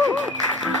Uhul!